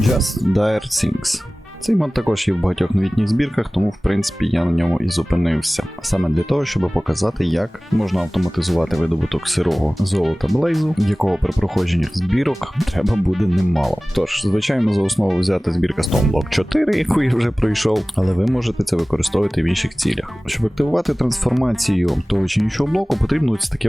Just Dire Things. Цей мод також є в багатьох новітніх збірках, тому в принципі я на ньому і зупинився. Саме для того, щоб показати, як можна автоматизувати видобуток сирого золота Блейзу, якого при проходженні збірок треба буде немало. Тож, звичайно, за основу взяти збірка Stoneblock 4, яку я вже пройшов, але ви можете це використовувати в інших цілях. Щоб активувати трансформацію того чи іншого блоку, потрібно ось таке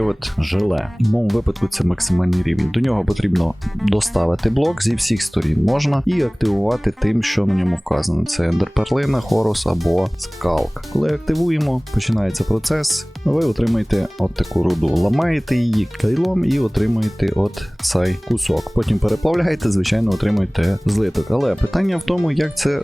от желе. В моєму випадку це максимальний рівень. До нього потрібно доставити блок зі всіх сторін можна і активувати тим, що на ньому вказано. Це ендерперлина, хорус або скалк. Коли активуємо, починається процес. Ви отримаєте от таку руду, ламаєте її кайлом і отримуєте от цей кусок. Потім переплавляєте, звичайно, отримуєте злиток. Але питання в тому, як це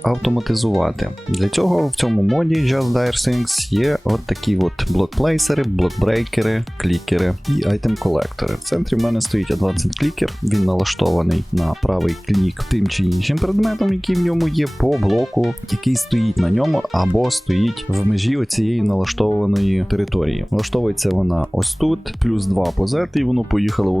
автоматизувати. Для цього в цьому моді Just Dire Things є от такі от блокплейсери, блокбрейкери, клікери і айтем колектори. В центрі в мене стоїть Advanced клікер, він налаштований на правий клік тим чи іншим предметом, який в ньому є, по блоку, який стоїть на ньому, або стоїть в межі оцієї налаштованої території. Налаштовується вона ось тут, плюс 2 по Z, і воно поїхало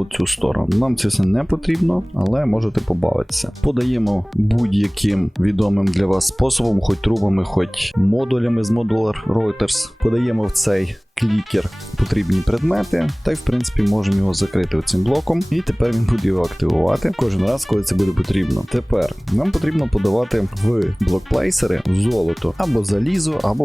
в цю сторону. Нам це все не потрібно, але можете побавитися. Подаємо будь-яким відомим для вас способом, хоч трубами, хоч модулями з Modular Reuters. Подаємо в цей клікер потрібні предмети, та й в принципі можемо його закрити цим блоком, і тепер він буде його активувати кожен раз, коли це буде потрібно. Тепер нам потрібно подавати в блокплейсери золото або залізо, або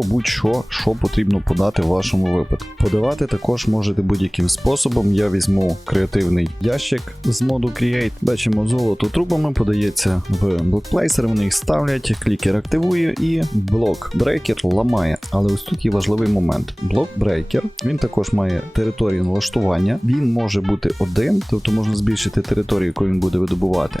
будь-що, що потрібно подати в вашому випадку. Подавати також можете будь-яким способом. Я візьму креативний ящик з моду Create. Бачимо, золото трубами подається в блокплейсери, вони їх ставлять, клікер активує і блок брейкер ламає. Але ось тут є важливий момент. Блок брейкер він також має територію налаштування. Він може бути один, тобто можна збільшити територію, яку він буде видобувати.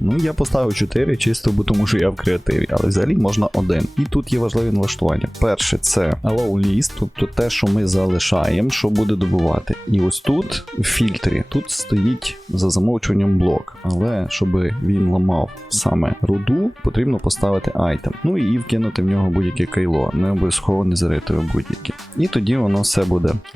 Ну я поставив 4 чисто, бо тому що я в креативі, але взагалі можна один. І тут є важливі налаштування. Перше це allow list, тобто те, що ми залишаємо, що буде добувати. І ось тут в фільтрі тут стоїть за замовчуванням блок. Але щоб він ламав саме руду, потрібно поставити айтем. Ну і вкинути в нього будь-яке кайло, не обов'язково не зарити будь-яке. І тоді воно все буде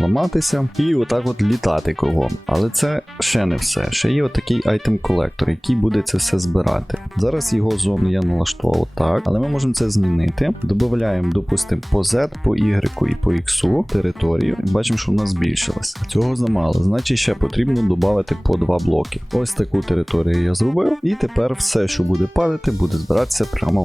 ламатися і отак от літати кругом. Але це ще не все. Ще є отакий айтем колектор, який буде це все збирати. Зараз його зону я налаштував так, але ми можемо це змінити. Додаємо, допустимо, по Z, по Y і по X територію. Бачимо, що в нас збільшилось. Цього замало. Значить, ще потрібно додати по два блоки. Ось таку територію я зробив. І тепер все, що буде падати, буде збиратися прямо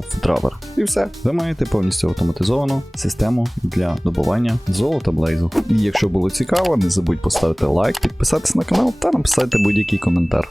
в драйвер. І все. Ви маєте повністю автоматизовану систему для добування золота блейзу. І якщо було цікаво, не забудь поставити лайк, підписатися на канал та написати будь-який коментар.